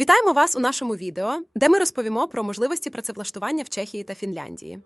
Вітаємо вас у нашому відео, де ми розповімо про можливості працевлаштування в Чехії та Фінляндії.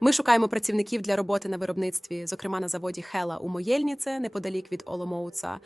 Ми шукаємо працівників для роботи на виробництві, зокрема на заводі Хела у Моєльніце, неподалік від Оломоуца.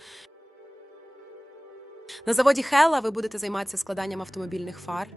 На заводі Хела ви будете займатися складанням автомобільних фар.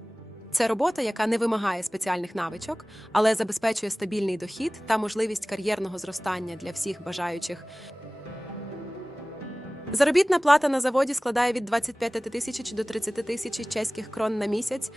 Це робота, яка не вимагає спеціальних навичок, але забезпечує стабільний дохід та можливість кар'єрного зростання для всіх бажаючих. Заробітна плата на заводі складає від 25 тисяч до 30 тисяч чеських крон на місяць.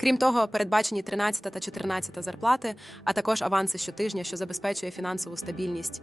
Крім того, передбачені 13 та 14 зарплати, а також аванси щотижня, що забезпечує фінансову стабільність.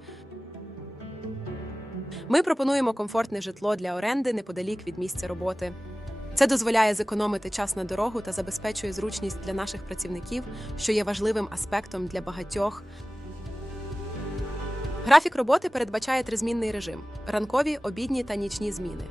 Ми пропонуємо комфортне житло для оренди неподалік від місця роботи. Це дозволяє зекономити час на дорогу та забезпечує зручність для наших працівників, що є важливим аспектом для багатьох. Графік роботи передбачає тризмінний режим: ранкові, обідні та нічні зміни.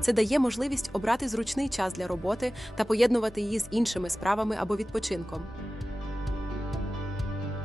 Це дає можливість обрати зручний час для роботи та поєднувати її з іншими справами або відпочинком.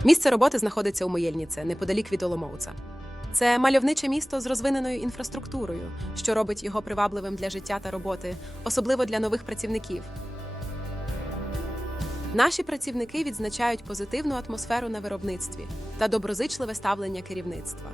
Місце роботи знаходиться у Моєльніце, неподалік від Оломоуца. Це мальовниче місто з розвиненою інфраструктурою, що робить його привабливим для життя та роботи, особливо для нових працівників. Наші працівники відзначають позитивну атмосферу на виробництві та доброзичливе ставлення керівництва.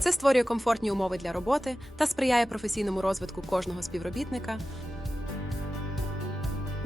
Це створює комфортні умови для роботи та сприяє професійному розвитку кожного співробітника.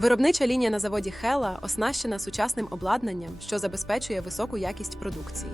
Виробнича лінія на заводі Хела оснащена сучасним обладнанням, що забезпечує високу якість продукції.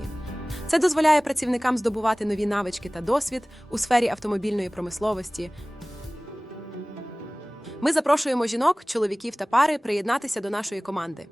Це дозволяє працівникам здобувати нові навички та досвід у сфері автомобільної промисловості. Ми запрошуємо жінок, чоловіків та пари приєднатися до нашої команди.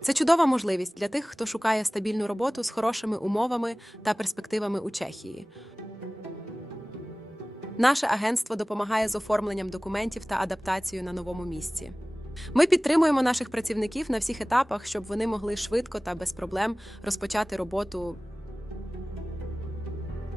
Це чудова можливість для тих, хто шукає стабільну роботу з хорошими умовами та перспективами у Чехії. Наше агентство допомагає з оформленням документів та адаптацією на новому місці. Ми підтримуємо наших працівників на всіх етапах, щоб вони могли швидко та без проблем розпочати роботу.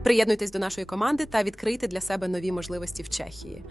Приєднуйтесь до нашої команди та відкрийте для себе нові можливості в Чехії.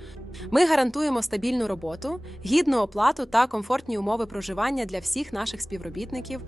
Ми гарантуємо стабільну роботу, гідну оплату та комфортні умови проживання для всіх наших співробітників.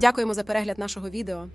Дякуємо за перегляд нашого відео.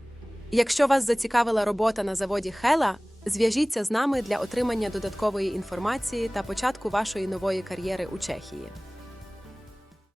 Якщо вас зацікавила робота на заводі Хела, зв'яжіться з нами для отримання додаткової інформації та початку вашої нової кар'єри у Чехії.